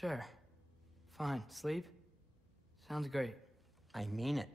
Sure. Fine. Sleep? Sounds great. I mean it.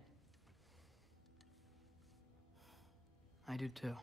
I do too.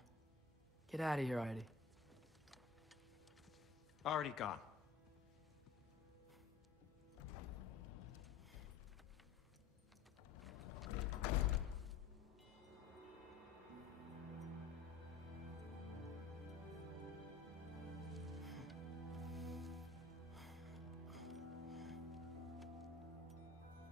Get out of here already. Already gone.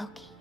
Pokey.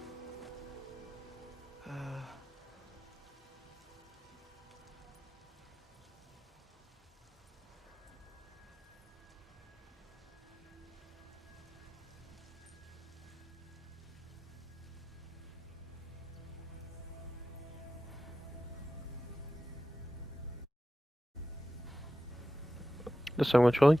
There's so much rolling.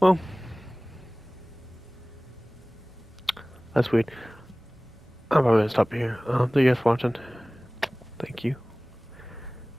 Well, that's weird. I'm probably gonna stop here. Um, thank you guys for watching. Thank you.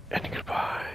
And goodbye.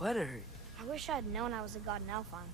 Let her. I wish I had known I was a god in Alfheim.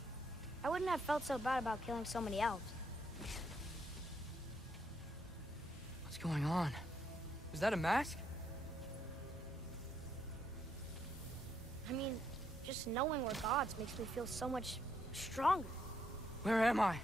I wouldn't have felt so bad about killing so many elves. What's going on? Is that a mask? I mean, just knowing we're gods makes me feel so much stronger. Where am I?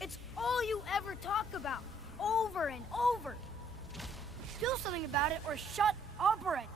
It's all you ever talk about, over and over. Do something about it or shut up already.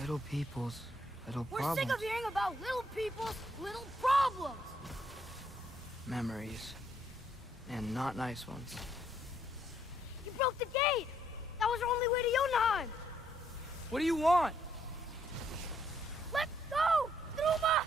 Little people's little problems. We're sick of hearing about little people's little problems. Memories. And not nice ones. You broke the gate. That was our only way to Jotunheim. What do you want? Let's go, Druma.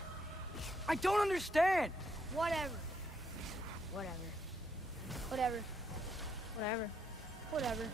I don't understand. Whatever. Whatever. Whatever. Whatever. Whatever.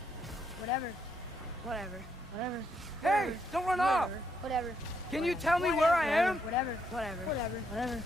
Whatever. Whatever. Whatever. Hey, don't run off. Whatever. Can you tell me where I am? Whatever. Whatever. Whatever. Whatever.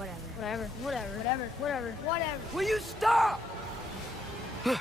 Whatever. Whatever. Whatever. Whatever. Whatever. Whatever. Will you stop?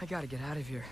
I gotta get out of here.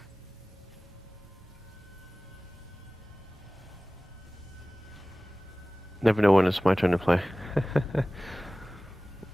Never know when it's my turn to play.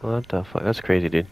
what the fuck? That's crazy, dude.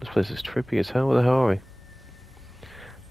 This place is trippy as hell. Where the hell are we?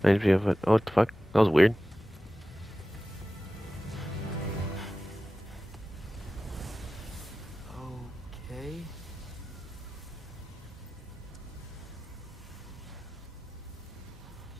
Reminds me of it. Oh, what the fuck? That was weird. Okay.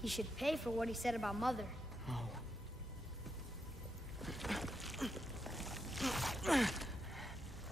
He should pay for what he said about Mother. Oh.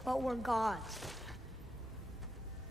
But we're gods.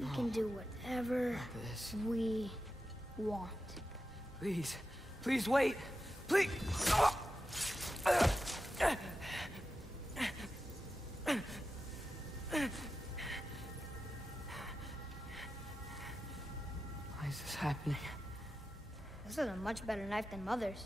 We can do whatever we want. Please. Please wait. Please. Why is this happening? This is a much better knife than Mother's.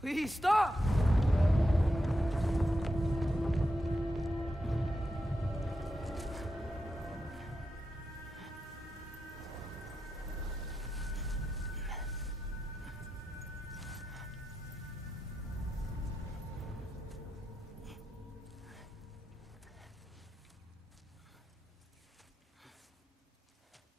Please stop!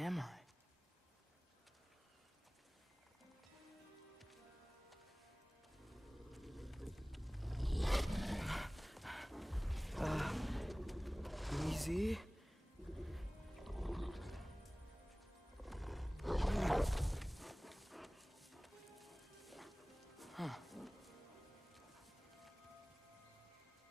am I? Uh, easy.